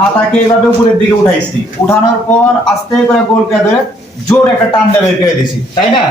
মাথাকে এইভাবে উপরের দিকে উঠাইছি। উঠানোর পর আস্তে করে গোলকে ধরে জোর একটা টান বের করে দিছি, তাই না?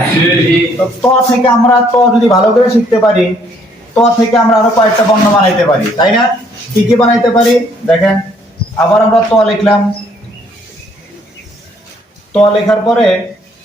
ত থেকে আমরা ত যদি ভালো করে শিখতে পারি, ত থেকে আমরা আরও কয়েকটা বর্ণ বানাইতে পারি, তাই না? কি কি বানাইতে পারি? দেখেন, আবার আমরা ত লিখলাম। ত লেখার পরে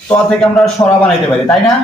ত থেকে আমরা সরা বানাইতে পারি, তাই না?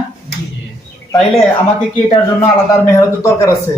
তাইলে আমাকে কি এটার জন্য আলাদা মেহনতের দরকার আছে?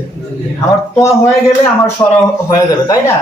আমার ত হয়ে গেলে আমার সরা হয়ে যাবে, তাই না?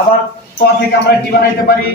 আবার ত থেকে আমরা কি বানাইতে পারি?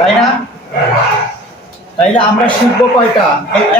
তাই না? তাইলে আমরা শিখব কয়টা?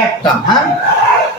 একটা হ্যাঁ?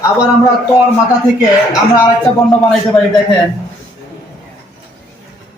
আবার আমরা তর মাথা থেকে আমরা আরেকটা বর্ণ বানাইতে পারি, দেখেন।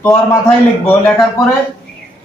তর মাথায় লিখব, লেখার পরে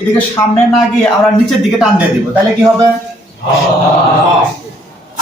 এদিকে সামনে না গিয়ে আমরা নিচের দিকে টান দিয়ে দিব তাহলে কি হবে?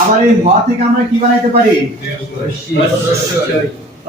আবার এই থেকে আমরা কি বানাইতে পারি?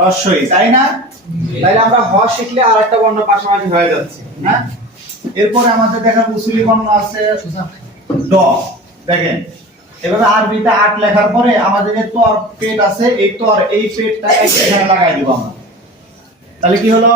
রস্যই তাই না? আমরা হ শিখলে আর একটা বর্ণ পাশাপাশি হয়ে যাচ্ছে, না? এরপরে আমাদের দেখেন উসুলি বর্ণ আছে। ড। দেখেন আট লেখার পরে আমাদের যে তর পেট আছে, এই তর, এই পেটটা এখানে লাগাই দিব আমরা। তাহলে কি হলো?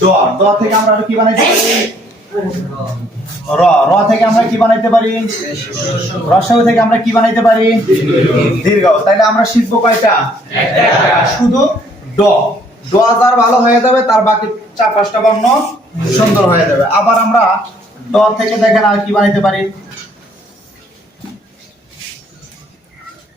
ড। ড থেকে আমরা কি বানাইতে পারি? র র থেকে আমরা কি বানাইতে পারি? রসগো থেকে আমরা কি বানাইতে পারি? দীর্ঘ। তাহলে আমরা শিখব কয়টা? শুধু ড। ড যার ভালো হয়ে যাবে, তার বাকি চার পাঁচটা বর্ণ সুন্দর হয়ে যাবে। আবার আমরা ড থেকে দেখেন আর কি বানাইতে পারি।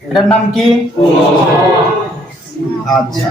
এটার নাম কি? আচ্ছা।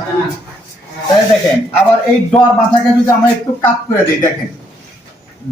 তাহলে দেখেন, আবার এই ডর মাথাকে যদি আমরা একটু কাট করে দিই, দেখেন।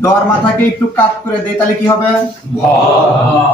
ডর মাথাকে একটু কাট করে দেই তাহলে কি হবে? ভ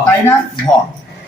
তাই না? ভ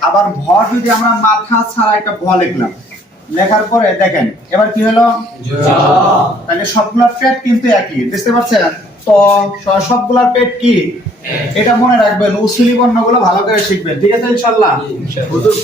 আবার ভ যদি আমরা মাথা ছাড়া একটা ভ লিখলাম লেখার পরে দেখেন এবার কি হলো? তাহলে সবগুলোর পেট কিন্তু একই বুঝতে পারছেন? তো সবগুলোর পেট কি? এটা মনে রাখবেন উসুলি বর্ণগুলো ভালো করে শিখবেন ঠিক আছে ইনশাল্লাহ হুজুর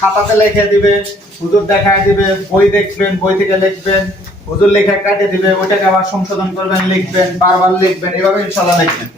খাতাতে লিখে দিবে হুজুর দেখায় দিবে বই দেখবেন বই থেকে লিখবেন হুজুর লেখা কাটে দিবে ওইটাকে আবার সংশোধন করবেন লিখবেন বারবার লিখবেন এভাবে ইনশাল্লাহ লিখবেন।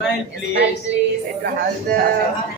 Smile please. It has the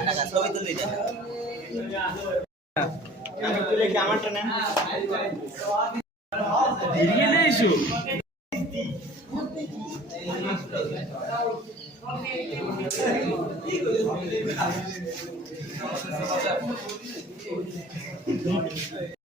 টাকা ছবি তুলে দেন আমারটা নেন